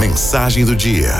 mensagem do dia.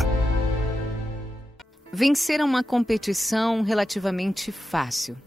Vencer é uma competição relativamente fácil.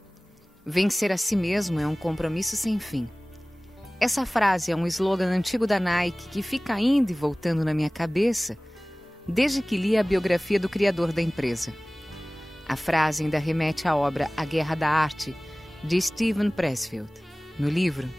Vencer a si mesmo é um compromisso sem fim. Essa frase é um slogan antigo da Nike que fica indo e voltando na minha cabeça desde que li a biografia do criador da empresa. A frase ainda remete à obra A Guerra da Arte, de Steven Pressfield. No livro,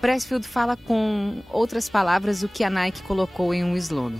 Pressfield fala com outras palavras o que a Nike colocou em um slogan.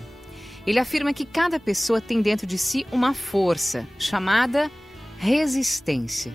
Ele afirma que cada pessoa tem dentro de si uma força chamada resistência,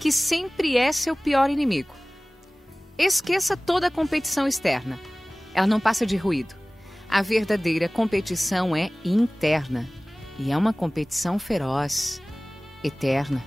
que sempre é seu pior inimigo. Esqueça toda a competição externa. Ela não passa de ruído. A verdadeira competição é interna. E é uma competição feroz, eterna,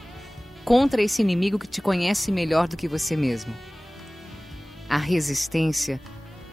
contra esse inimigo que te conhece melhor do que você mesmo. A resistência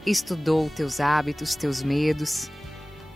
estudou teus hábitos, teus medos,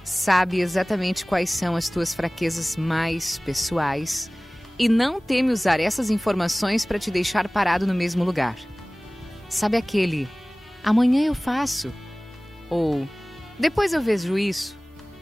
sabe exatamente quais são as tuas fraquezas mais pessoais e não teme usar essas informações para te deixar parado no mesmo lugar. Sabe aquele amanhã eu faço ou depois eu vejo isso,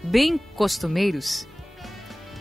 bem costumeiros?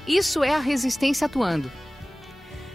Isso é a resistência atuando.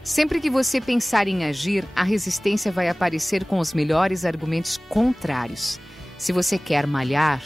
Sempre que você pensar em agir, a resistência vai aparecer com os melhores argumentos contrários. Se você quer malhar,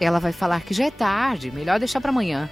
ela vai falar que já é tarde, melhor deixar para amanhã.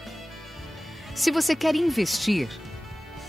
Se você quer investir,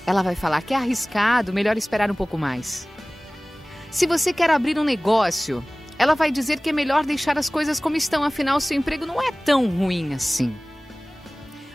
ela vai falar que é arriscado, melhor esperar um pouco mais. Se você quer abrir um negócio, ela vai dizer que é melhor deixar as coisas como estão, afinal, seu emprego não é tão ruim assim.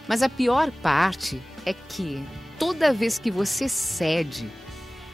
Mas a pior parte é que toda vez que você cede,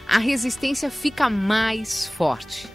a resistência fica mais forte.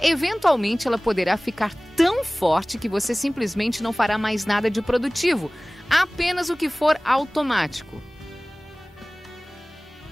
Eventualmente, ela poderá ficar tão forte que você simplesmente não fará mais nada de produtivo, apenas o que for automático.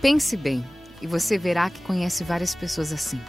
Pense bem e você verá que conhece várias pessoas assim.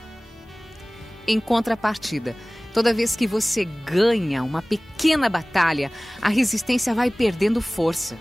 Em contrapartida, toda vez que você ganha uma pequena batalha, a resistência vai perdendo força.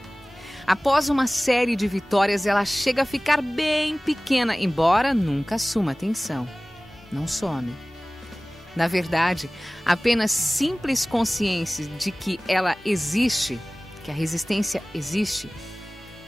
Após uma série de vitórias, ela chega a ficar bem pequena, embora nunca assuma atenção. Não some. Na verdade, apenas simples consciência de que ela existe, que a resistência existe,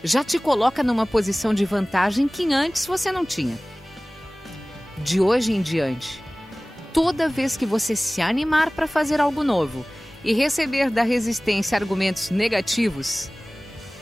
já te coloca numa posição de vantagem que antes você não tinha. De hoje em diante, toda vez que você se animar para fazer algo novo e receber da resistência argumentos negativos,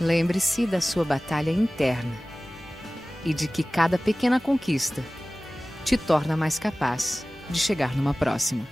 Lembre-se da sua batalha interna e de que cada pequena conquista te torna mais capaz de chegar numa próxima.